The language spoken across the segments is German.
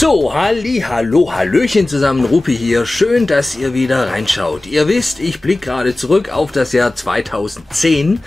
So, halli, hallo, hallöchen zusammen, Rupi hier. Schön, dass ihr wieder reinschaut. Ihr wisst, ich blicke gerade zurück auf das Jahr 2010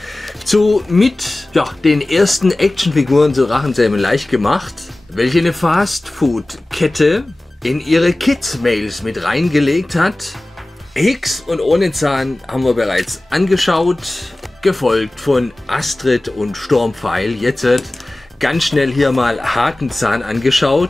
zu mit ja, den ersten Actionfiguren zu Rachenzähmen leicht gemacht, welche eine Fast-Food-Kette in ihre Kids-Mails mit reingelegt hat. Hicks und ohne Zahn haben wir bereits angeschaut, gefolgt von Astrid und Sturmpfeil. Jetzt ganz schnell hier mal Hakenzahn angeschaut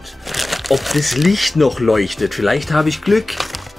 ob das Licht noch leuchtet. Vielleicht habe ich Glück.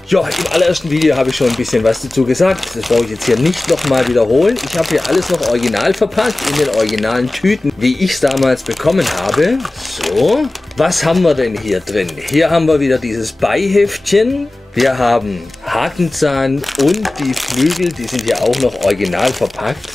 Ja, im allerersten Video habe ich schon ein bisschen was dazu gesagt. Das brauche ich jetzt hier nicht nochmal wiederholen. Ich habe hier alles noch original verpackt, in den originalen Tüten, wie ich es damals bekommen habe. So, was haben wir denn hier drin? Hier haben wir wieder dieses Beiheftchen. Wir haben Hakenzahn und die Flügel, die sind ja auch noch original verpackt.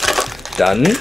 Dann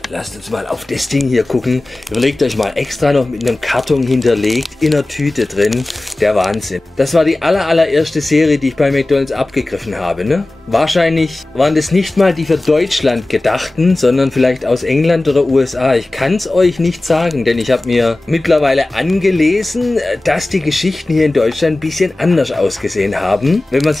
lasst uns mal auf das Ding hier gucken. Überlegt euch mal extra noch mit einem Karton hinterlegt, in der Tüte drin. Der Wahnsinn. Das war die aller, allererste Serie, die ich bei McDonalds abgegriffen habe. Ne? Wahrscheinlich waren das nicht mal die für Deutschland gedachten, sondern vielleicht aus England oder USA. Ich kann es euch nicht sagen, denn ich habe mir mittlerweile angelesen, dass die Geschichten hier in Deutschland ein bisschen anders ausgesehen haben, wenn man es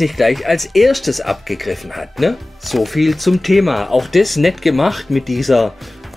nicht gleich als erstes abgegriffen hat. Ne? So viel zum Thema. Auch das nett gemacht mit dieser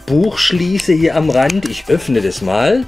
Buchschließe hier am Rand. Ich öffne das mal.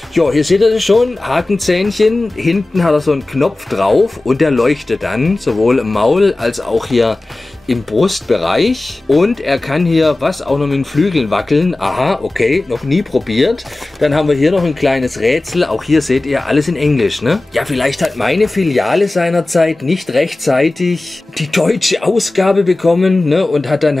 Ja, hier seht ihr das schon. Hakenzähnchen. Hinten hat er so einen Knopf drauf und der leuchtet dann sowohl im Maul als auch hier im Brustbereich und er kann hier was auch noch mit den Flügeln wackeln. Aha, okay, noch nie probiert. Dann haben wir hier noch ein kleines Rätsel. Auch hier seht ihr alles in Englisch, ne? Ja, vielleicht hat meine Filiale seinerzeit nicht rechtzeitig die deutsche Ausgabe bekommen, ne? Und hat dann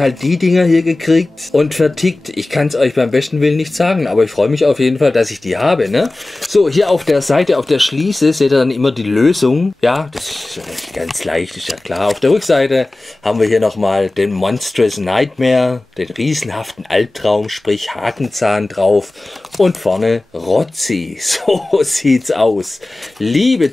halt die Dinger hier gekriegt und vertickt. Ich kann es euch beim besten Willen nicht sagen, aber ich freue mich auf jeden Fall, dass ich die habe, ne? So, hier auf der Seite, auf der Schließe, seht ihr dann immer die Lösung. Ja, das ist ganz leicht, ist ja klar. Auf der Rückseite haben wir hier nochmal den Monstrous Nightmare, den riesenhaften Albtraum, sprich Hakenzahn drauf und vorne Rotzi. So sieht's aus. Liebe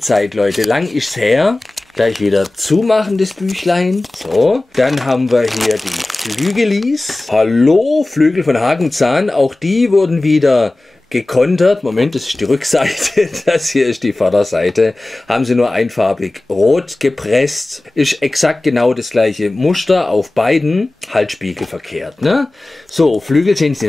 Zeit, Leute, lang ist's her. Gleich wieder zumachen, das Büchlein. So, dann haben wir hier die Flügelis. Hallo, Flügel von Hakenzahn. Auch die wurden wieder gekontert. Moment, das ist die Rückseite, das hier ist die Vorderseite. Haben sie nur einfarbig rot gepresst. Ist exakt genau das gleiche Muster auf beiden. Halt spiegelverkehrt. Ne? So, Flügelchen sind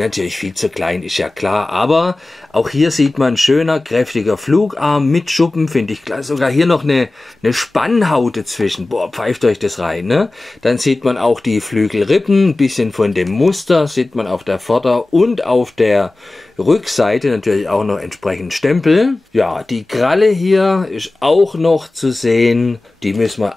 natürlich viel zu klein, ist ja klar. Aber auch hier sieht man schöner, kräftiger Flugarm mit Schuppen, finde ich klar. Sogar hier noch eine, eine Spannhaut dazwischen. Boah, pfeift euch das rein. Ne? Dann sieht man auch die Flügelrippen, ein bisschen von dem Muster sieht man auf der Vorder- und auf der Rückseite natürlich auch noch entsprechend Stempel. Ja, die Kralle hier ist auch noch zu sehen. Die müssen wir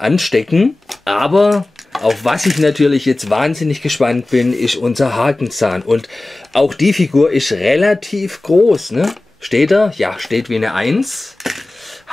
anstecken. Aber auf was ich natürlich jetzt wahnsinnig gespannt bin, ist unser Hakenzahn. Und auch die Figur ist relativ groß. Ne? Steht er? Ja, steht wie eine 1.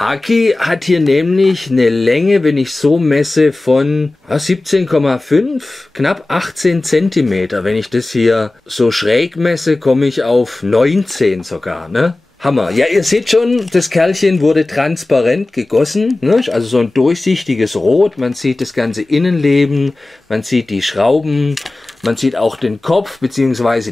Haki hat hier nämlich eine Länge, wenn ich so messe, von 17,5, knapp 18 cm. Wenn ich das hier so schräg messe, komme ich auf 19 sogar. Ne? Hammer. Ja, ihr seht schon, das Kerlchen wurde transparent gegossen. Ne? Also so ein durchsichtiges Rot. Man sieht das ganze Innenleben, man sieht die Schrauben, man sieht auch den Kopf bzw.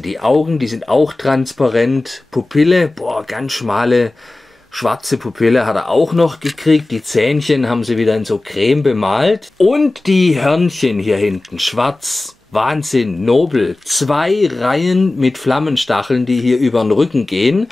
die Augen, die sind auch transparent. Pupille, boah, ganz schmale Schwarze Pupille hat er auch noch gekriegt. Die Zähnchen haben sie wieder in so Creme bemalt. Und die Hörnchen hier hinten, schwarz. Wahnsinn, nobel. Zwei Reihen mit Flammenstacheln, die hier über den Rücken gehen.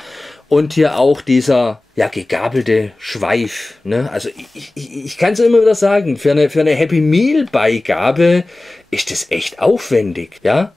Und hier auch dieser ja, gegabelte Schweif. Ne? Also ich, ich, ich kann es immer wieder sagen, für eine, für eine Happy Meal Beigabe ist das echt aufwendig. Ja?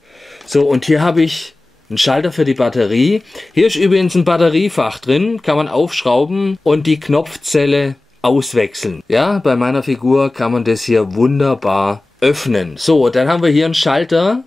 So, und hier habe ich ein Schalter für die Batterie. Hier ist übrigens ein Batteriefach drin, kann man aufschrauben und die Knopfzelle auswechseln. Ja, bei meiner Figur kann man das hier wunderbar öffnen. So, dann haben wir hier einen Schalter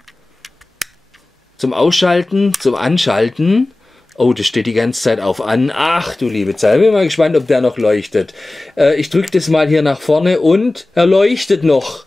zum Ausschalten, zum Anschalten. Oh, das steht die ganze Zeit auf an. Ach du liebe Zeit, bin mal gespannt, ob der noch leuchtet. Äh, ich drücke das mal hier nach vorne und er leuchtet noch.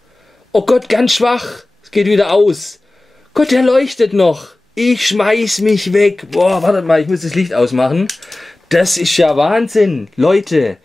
Oh Gott, ganz schwach. Es geht wieder aus. Gott, er leuchtet noch. Ich schmeiß mich weg. Boah, wartet mal, ich muss das Licht ausmachen. Das ist ja Wahnsinn. Leute,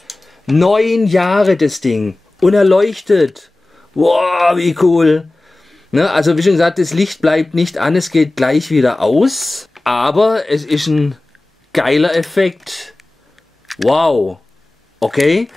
neun Jahre das Ding. Und er leuchtet. Boah, wie cool. Ne, also wie schon gesagt, das Licht bleibt nicht an, es geht gleich wieder aus. Aber es ist ein geiler Effekt. Wow. Okay.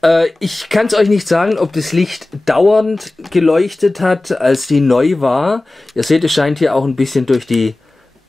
Äh, ich kann es euch nicht sagen, ob das Licht dauernd geleuchtet hat, als die neu war. Ihr seht, es scheint hier auch ein bisschen durch die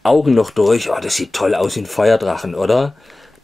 Augen noch durch. Oh, das sieht toll aus ein Feuerdrachen, oder?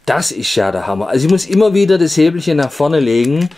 Das ist ja der Hammer. Also ich muss immer wieder das Hebelchen nach vorne legen,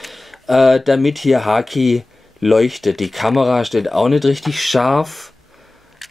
äh, damit hier Haki leuchtet. Die Kamera steht auch nicht richtig scharf,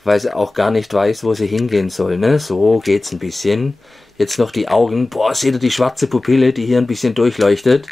weil sie auch gar nicht weiß, wo sie hingehen soll. Ne? So es ein bisschen. Jetzt noch die Augen. Boah, seht ihr die schwarze Pupille, die hier ein bisschen durchleuchtet?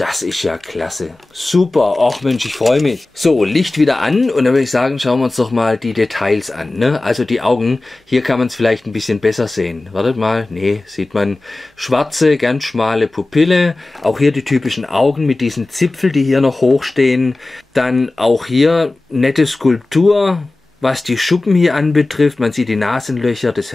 Das ist ja klasse. Super. Ach Mensch, ich freue mich. So, Licht wieder an und dann würde ich sagen, schauen wir uns doch mal die Details an. Ne? Also die Augen, hier kann man es vielleicht ein bisschen besser sehen. Wartet mal. Nee, sieht man schwarze, ganz schmale Pupille. Auch hier die typischen Augen mit diesen Zipfel, die hier noch hochstehen. Dann auch hier nette Skulptur. Was die Schuppen hier anbetrifft, man sieht die Nasenlöcher, das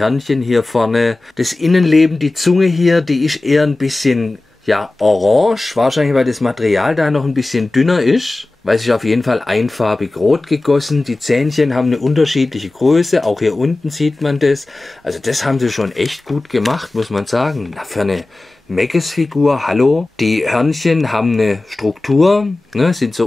Hörnchen hier vorne, das Innenleben, die Zunge hier, die ist eher ein bisschen ja, orange, wahrscheinlich weil das Material da noch ein bisschen dünner ist. Weil sich auf jeden Fall einfarbig rot gegossen. Die Zähnchen haben eine unterschiedliche Größe. Auch hier unten sieht man das. Also das haben sie schon echt gut gemacht, muss man sagen. Na, für eine Megas-Figur, hallo. Die Hörnchen haben eine Struktur, ne, sind so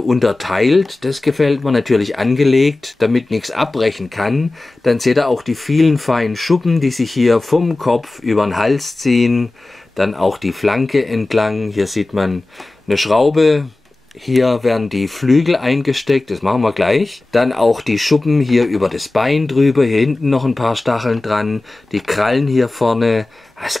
unterteilt. Das gefällt mir natürlich angelegt, damit nichts abbrechen kann. Dann seht ihr auch die vielen feinen Schuppen, die sich hier vom Kopf über den Hals ziehen. Dann auch die Flanke entlang. Hier sieht man eine Schraube. Hier werden die Flügel eingesteckt, das machen wir gleich. Dann auch die Schuppen hier über das Bein drüber, hier hinten noch ein paar Stacheln dran. Die Krallen hier vorne, es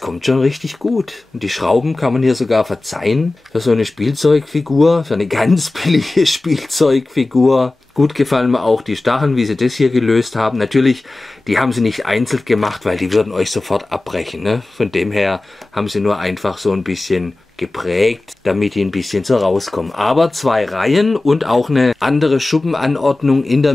kommt schon richtig gut. Und die Schrauben kann man hier sogar verzeihen für so eine Spielzeugfigur, für eine ganz billige Spielzeugfigur. Gut gefallen mir auch die Stacheln, wie sie das hier gelöst haben. Natürlich, die haben sie nicht einzeln gemacht, weil die würden euch sofort abbrechen. Ne? Von dem her haben sie nur einfach so ein bisschen geprägt, damit die ein bisschen so rauskommen. Aber zwei Reihen und auch eine andere Schuppenanordnung in der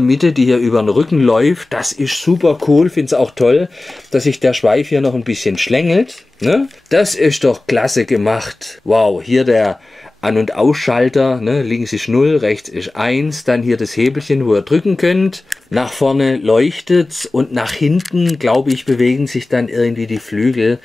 Mitte, die hier über den Rücken läuft. Das ist super cool. Finde es auch toll, dass sich der Schweif hier noch ein bisschen schlängelt. Ne? Das ist doch klasse gemacht. Wow, hier der an- und Ausschalter, ne? links ist 0, rechts ist 1, dann hier das Hebelchen, wo ihr drücken könnt. Nach vorne leuchtet und nach hinten, glaube ich, bewegen sich dann irgendwie die Flügel.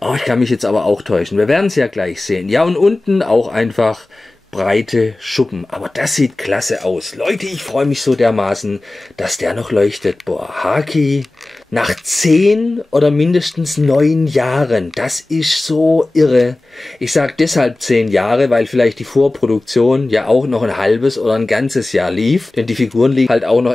Oh, ich kann mich jetzt aber auch täuschen. Wir werden es ja gleich sehen. Ja, und unten auch einfach breite Schuppen. Aber das sieht klasse aus. Leute, ich freue mich so dermaßen, dass der noch leuchtet. Boah, Haki nach zehn oder mindestens neun Jahren. Das ist so irre. Ich sage deshalb zehn Jahre, weil vielleicht die Vorproduktion ja auch noch ein halbes oder ein ganzes Jahr lief. Denn die Figuren liegen halt auch noch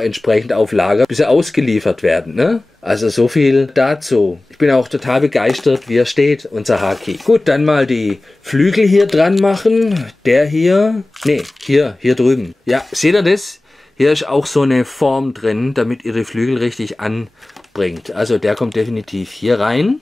entsprechend auf Lager, bis sie ausgeliefert werden. Ne? Also so viel dazu. Ich bin auch total begeistert, wie er steht, unser Haki. Gut, dann mal die Flügel hier dran machen. Der hier, nee, hier, hier drüben. Ja, seht ihr das? Hier ist auch so eine Form drin, damit ihr die Flügel richtig anbringt. Also der kommt definitiv hier rein.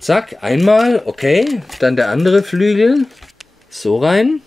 Zack, einmal, okay. Dann der andere Flügel. So rein.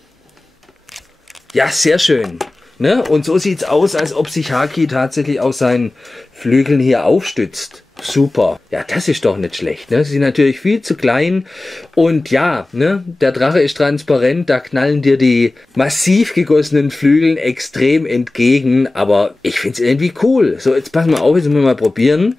Ja, sehr schön. Ne? Und so sieht es aus, als ob sich Haki tatsächlich aus seinen Flügeln hier aufstützt. Super. Ja, das ist doch nicht schlecht. Ne? Sie sind natürlich viel zu klein. Und ja, ne, der Drache ist transparent. Da knallen dir die massiv gegossenen Flügeln extrem entgegen. Aber ich finde es irgendwie cool. So, jetzt passen wir auf, jetzt müssen wir mal probieren.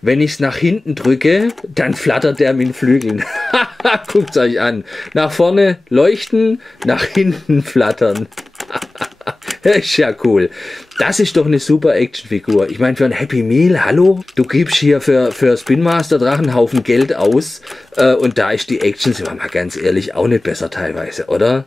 Wenn ich es nach hinten drücke, dann flattert der mit den Flügeln. Guckt euch an. Nach vorne leuchten, nach hinten flattern. ist ja cool. Das ist doch eine super Actionfigur. Ich meine, für ein Happy Meal, hallo? Du gibst hier für, für Spin Master Drachen Haufen Geld aus äh, und da ist die Action, sind wir mal ganz ehrlich, auch nicht besser teilweise, oder?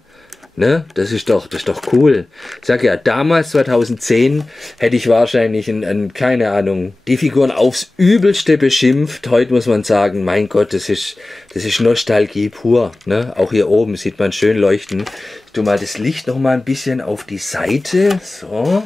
Ne? Das ist doch, das ist doch cool. Ich sag ja, damals, 2010, hätte ich wahrscheinlich, ein, ein, keine Ahnung, die Figuren aufs Übelste beschimpft. Heute muss man sagen, mein Gott, das ist, das ist Nostalgie pur. Ne? Auch hier oben sieht man schön leuchten. Ich tue mal das Licht noch mal ein bisschen auf die Seite. So.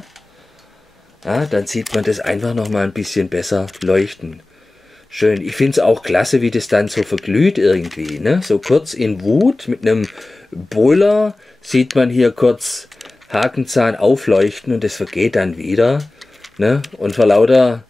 Ja, dann sieht man das einfach noch mal ein bisschen besser leuchten. Schön. Ich finde es auch klasse, wie das dann so verglüht irgendwie. Ne? So kurz in Wut mit einem Boiler sieht man hier kurz Hakenzahn aufleuchten und das vergeht dann wieder. Ne? Und vor lauter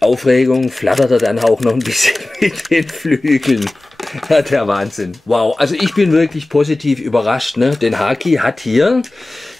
Aufregung flattert er dann auch noch ein bisschen mit den Flügeln. Der Wahnsinn. Wow, also ich bin wirklich positiv überrascht. Ne? Denn Haki hat hier,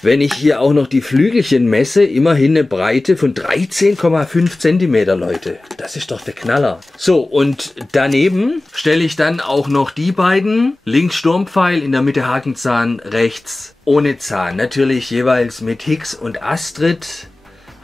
wenn ich hier auch noch die Flügelchen messe, immerhin eine Breite von 13,5 Zentimeter, Leute. Das ist doch der Knaller. So, und daneben stelle ich dann auch noch die beiden. Links Sturmpfeil, in der Mitte Hakenzahn, rechts ohne Zahn. Natürlich jeweils mit Hicks und Astrid.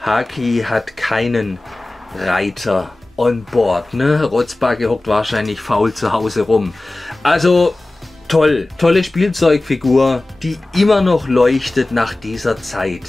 Haki hat keinen Reiter on board. Ne? Rotzbacke hockt wahrscheinlich faul zu Hause rum. Also toll, tolle Spielzeugfigur, die immer noch leuchtet nach dieser Zeit.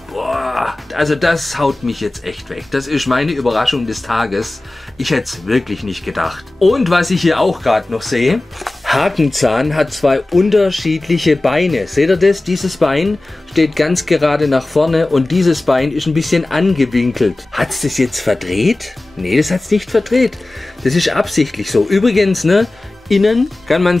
Boah, also das haut mich jetzt echt weg. Das ist meine Überraschung des Tages. Ich hätte es wirklich nicht gedacht. Und was ich hier auch gerade noch sehe, Hakenzahn hat zwei unterschiedliche Beine. Seht ihr das? Dieses Bein steht ganz gerade nach vorne und dieses Bein ist ein bisschen angewinkelt. Hat es das jetzt verdreht? Nee, das hat es nicht verdreht. Das ist absichtlich so. Übrigens, ne, innen kann man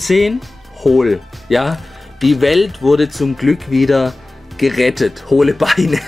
sehen, hohl. Ja, die Welt wurde zum Glück wieder gerettet. Hohle Beine.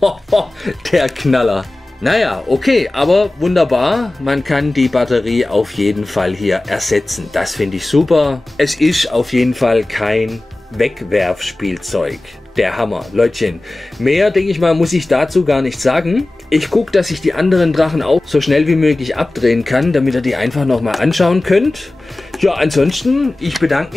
Der Knaller. Naja, okay, aber wunderbar. Man kann die Batterie auf jeden Fall hier ersetzen. Das finde ich super. Es ist auf jeden Fall kein Wegwerfspielzeug. Der Hammer, Leutchen. Mehr, denke ich mal, muss ich dazu gar nicht sagen. Ich gucke, dass ich die anderen Drachen auch so schnell wie möglich abdrehen kann, damit ihr die einfach nochmal anschauen könnt. Ja, ansonsten, ich bedanke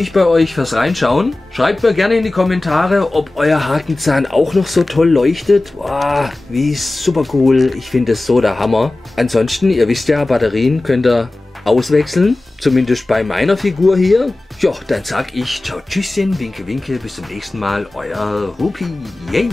mich bei euch fürs Reinschauen. Schreibt mir gerne in die Kommentare, ob euer Hakenzahn auch noch so toll leuchtet. Wow, wie super cool. Ich finde es so der Hammer. Ansonsten, ihr wisst ja, Batterien könnt ihr auswechseln. Zumindest bei meiner Figur hier. Ja, dann sag ich ciao, tschüsschen, winke, winke, bis zum nächsten Mal. Euer Rupi. Yay!